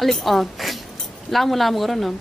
अलिक अँ लामो लामो गर न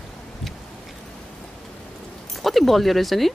कति बलियो रहेछ नि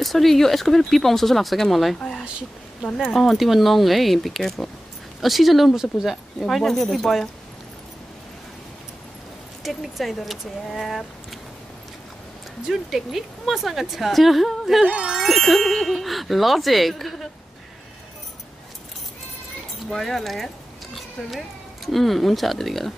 यसरी यो यसको फेरि पिप आउँछ जस्तो लाग्छ क्या मलाई अँ तिम्रो नङ है बी केयरफुल सिजन ल्याउनुपर्छ पूजा टेक्निक चाहिँदो रहेछ जुन टेक्निक मसँग छ लजिक भयो होला यार हुन्छ त्यति बेला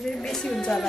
फेरि बेसी हुन्छ होला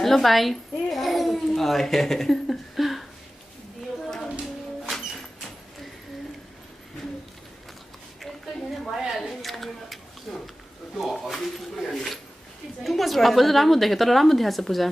मच अब चाहिँ राम्रो देख्यो तर राम्रो देखाएको छ पूजा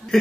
ए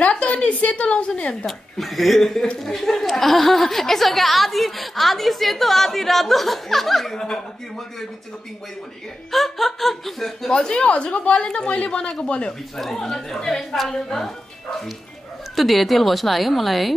रातो अनि सेतो लाउँछ नि अन्त यसो क्या आधी आधी सेतो आधी रातो। हजुर यो हजुरको बलेन मैले बनाएको बल्यो त्यो धेरै तेल जस्तो लाग्यो मलाई है।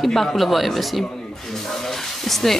कि बाकुलो बेसी यस्तै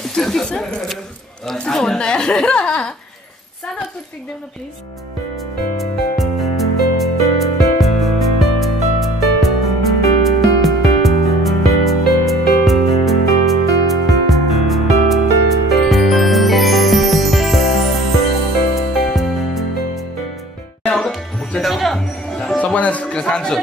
सबैजना खान्छु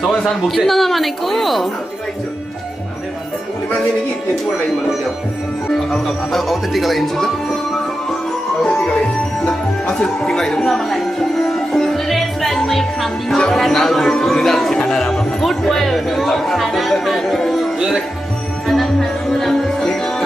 सबैजना सानो राम्रो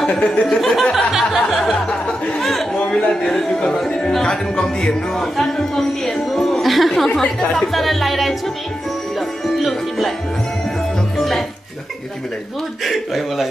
मम्मीलाई धेरै दुःख नदिनु कार्टुन कम्ती हेर्नु। कम्ती लगाइरहेको छु नि। ल लु तिमीलाई। ल, तिमीलाई मलाई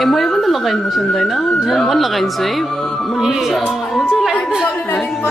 ए मैले पनि त लगाइदिनु पर्छ हुँदैन म पनि लगाइदिन्छु है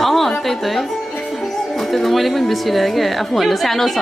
अँ त्यही त है अँ, त्यही त मैले पनि बिर्सिरहेँ क्या आफूभन्दा सानो छ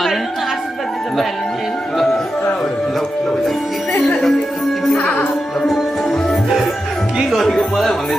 के गरेको मलाई भन्ने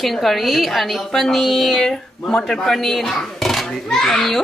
चिकन करी अनि पनिर मटर पनिर अनि यो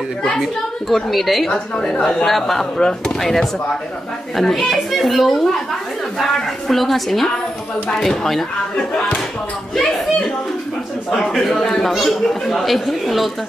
गोट मिट है। पुरा बाफ्रो आइरहेछ। अनि पुलाउ पुलाउ कहाँ छ यहाँ? ए होइन। ए पुलाउ त।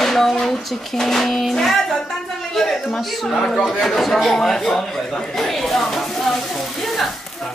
पुलाउ चिकन मसरुम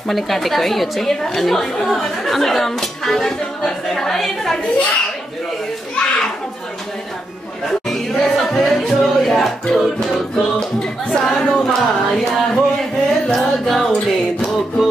मैले काटेको है यो चाहिँ। अनि अन्त सानो माया हो लगाउने धोको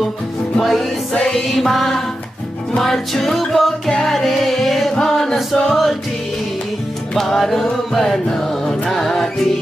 पैसैमा मर्छु पो क्यारे भन सोल्टी बारम्बार नाटी।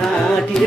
नाटी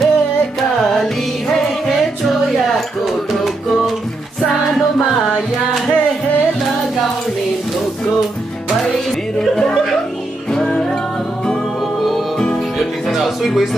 लेकाली हे हे चोयाको ढोको सानो माया हे हे लगाउने पै- मेरो छैन Sweet waste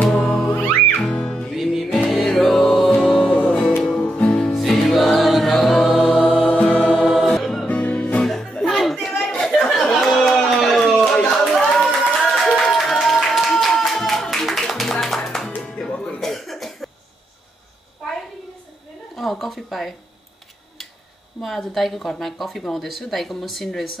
कफी बनाउँदैछु दाईको मसिन रहेछ।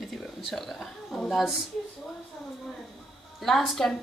यति भए हुन्छ होला। लास्ट टाइम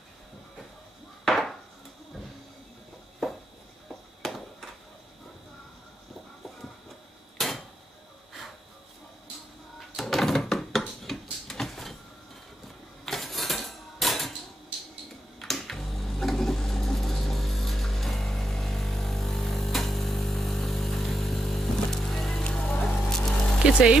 चाहिँ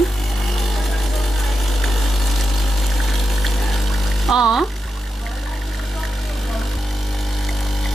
अँ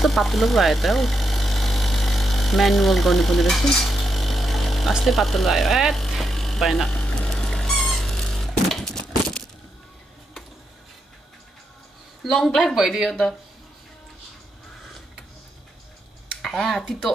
त पातलो आयो त हौ म्यानुअल गर्नुपर्ने रहेछ अस्ति पातलो आयो ए भएन लङ ब्ल्याक भइदियो त तितो तितो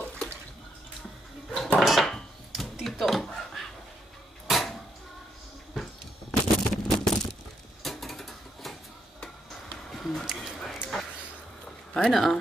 होइन अँ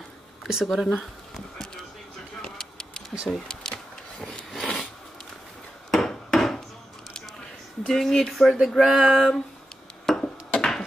यसो गर न यसरी Doing it for the gram.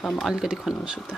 म अलिकति खनाउँछु त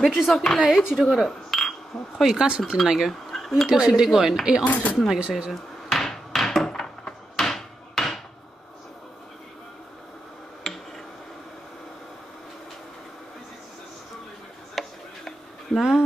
ब्याट्री सक्ने लाग्यो है छिटो गर खोइ कहाँ सुत्नु लाग्यो त्यो सुतेको? होइन ए अँ सुत्नु लागिसकेको छ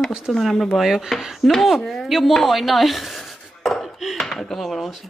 ला कस्तो नराम्रो भयो नो यो म होइन अर्कोमा बनाउँछु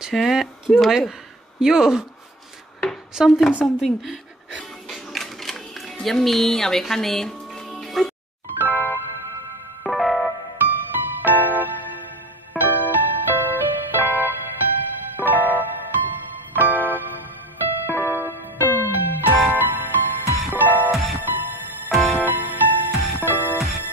छे भयो यो समथिङ समथिङ यम्मी अब यो खाने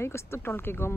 है कस्तो टल्केको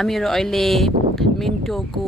हामीहरू अहिले मिन्टोको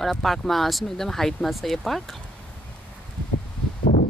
एउटा पार्कमा छौँ एकदम हाइटमा छ यो पार्क।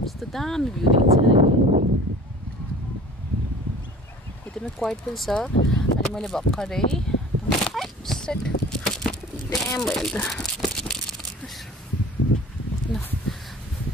कस्तो दामी भ्यू देख्छ एकदमै क्वाइट पनि छ। अनि मैले भर्खरै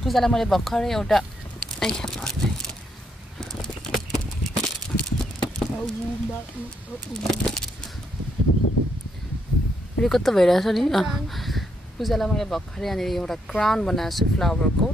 पूजालाई मैले भर्खरै एउटा कस्तो भइरहेछ नि। पूजालाई मैले भर्खरै यहाँनिर एउटा क्राउन बनाएको छु फ्लावरको।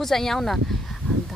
पूजा यहाँ आउन। अन्त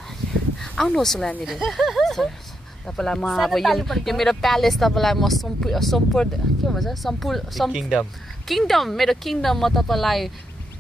आउनुहोस् होला यहाँनिर। तपाईँलाई म अब यो यो मेरो प्यालेस तपाईँलाई म सम्पु सम्पूर के भन्छ? सम्पूर सम् किङडम किङडम मेरो किङडम म तपाईँलाई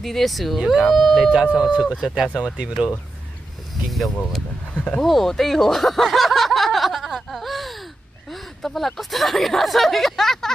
दिँदैछु। जहाँसम्म छुको छ त्यहाँसम्म तिम्रो किङडम हो हो त्यही हो। तपाईँलाई कस्तो लागेको छ?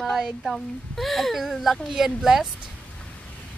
मलाई एकदम I feel lucky and blessed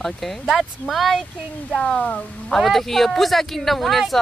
okay that's my kingdom अबदेखि यो पूजा किङडम हुनेछ।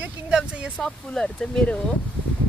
यो किङडम चाहिँ यो सब फुलहरू चाहिँ मेरो हो।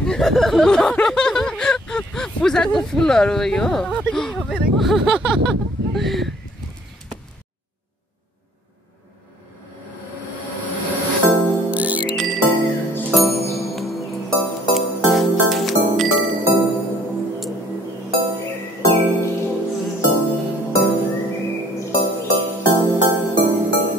पूजाको फुलहरू हो यो। यो मेरो